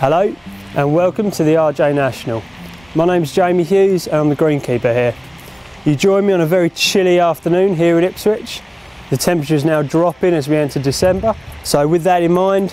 Hello and welcome to the RJ National. My name's Jamie Hughes and I'm the greenkeeper here. You join me on a very chilly afternoon here at Ipswich. The temperature is now dropping as we enter December. So with that in mind,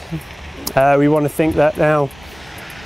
uh, we want to think that now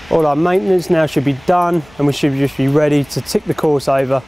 all our maintenance now should be done and we should just be ready to tick the course over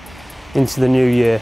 into the new year.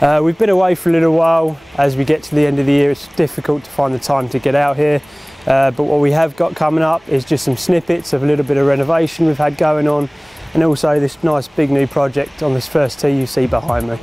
Uh, we've been away for a little while. As we get to the end of the year, it's difficult to find the time to get out here. Uh, but what we have got coming up is just some snippets of a little bit of renovation we've had going on and also this nice big new project on this first tee you see behind me.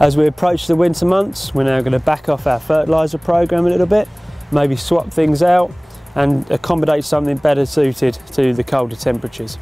As we approach the winter months, we're now going to back off our fertiliser program a little bit, maybe swap things out and accommodate something better suited to the colder temperatures.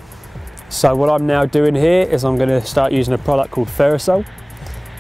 So what I'm now doing here is I'm going to start using a product called Ferrosol.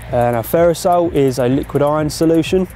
Uh, now Ferrosol is a liquid iron solution.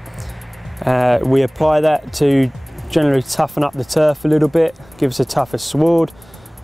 Uh, we apply that to generally toughen up the turf a little bit, give us a tougher sward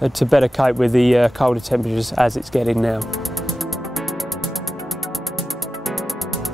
uh, to better cope with the uh, colder temperatures as it's getting now.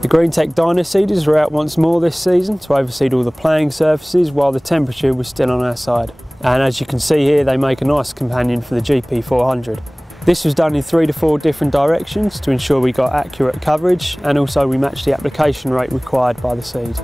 The Greentek Dynaseeders are out once more this season to overseed all the playing surfaces while the temperature was still on our side and as you can see here they make a nice companion for the GP400. This was done in three to four different directions to ensure we got accurate coverage and also we matched the application rate required by the seed.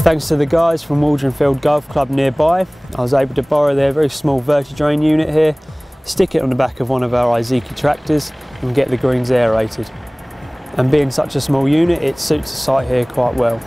Thanks to the guys from Waldringfield Golf Club nearby, I was able to borrow their very small Vertidrain unit here, stick it on the back of one of our Iseki tractors and get the greens aerated. And being such a small unit, it suits the site here quite well.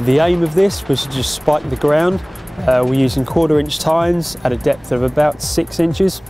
The aim of this was to just spike the ground. Uh, we're using quarter inch tines at a depth of about six inches.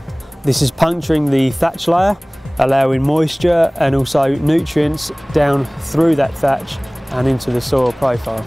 This is puncturing the thatch layer, allowing moisture and also nutrients down through that thatch and into the soil profile.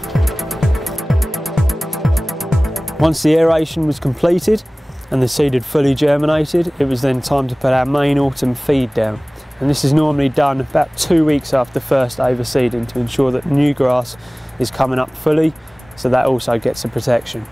Once the aeration was completed and the seed had fully germinated, it was then time to put our main autumn feed down. And this is normally done about two weeks after first overseeding to ensure that new grass is coming up fully, so that also gets a protection.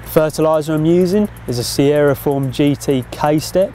The fertiliser I'm using is a Sierraform GT K-Step,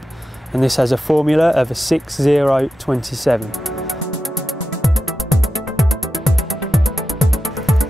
and this has a formula of a 6027.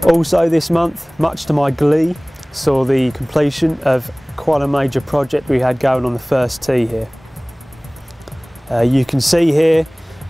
Also this month, much to my glee, saw the completion of quite a major project we had going on the first tee here. Uh, you can see here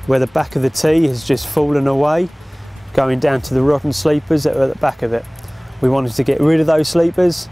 where the back of the tee has just fallen away going down to the rotten sleepers that are at the back of it. We wanted to get rid of those sleepers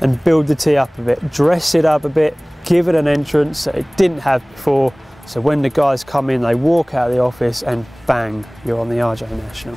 and build the tee up a bit, dress it up a bit, give it an entrance that it didn't have before. So when the guys come in, they walk out of the office and bang, you're on the RJ National.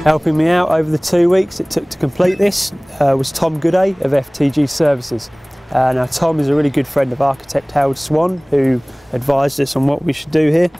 Helping me out over the two weeks it took to complete this uh, was Tom Gooday of FTG Services. Uh, now Tom is a really good friend of architect Howard Swan who advised us on what we should do here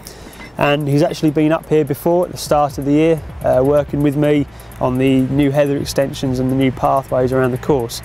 and he's actually been up here before at the start of the year uh, working with me on the new heather extensions and the new pathways around the course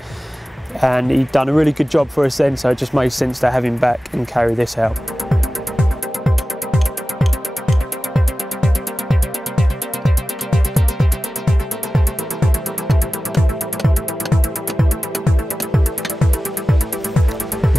and he'd done a really good job for us then so it just made sense to have him back and carry this out.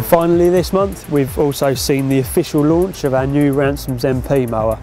Finally this month we've also seen the official launch of our new Ransomes MP mower.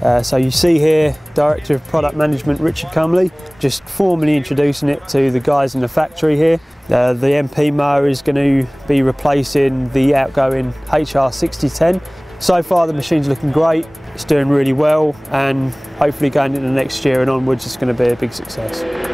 Uh, so you see here Director of Product Management Richard Cumley just formally introducing it to the guys in the factory here. Uh, the MP mower is going to be replacing the outgoing HR6010. So far the machine's looking great, it's doing really well and hopefully going into next year and onwards it's going to be a big success.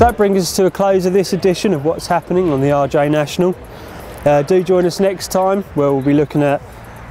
So that brings us to a close of this edition of what's happening on the RJ National. Uh, do join us next time where we'll be looking at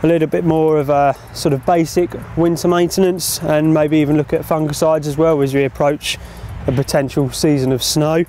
a little bit more of a sort of basic winter maintenance and maybe even look at fungicides as well as we approach a potential season of snow.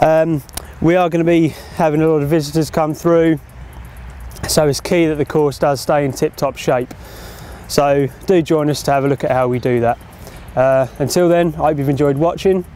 Um, we are going to be having a lot of visitors come through so it's key that the course does stay in tip-top shape. So do join us to have a look at how we do that. Uh, until then, I hope you've enjoyed watching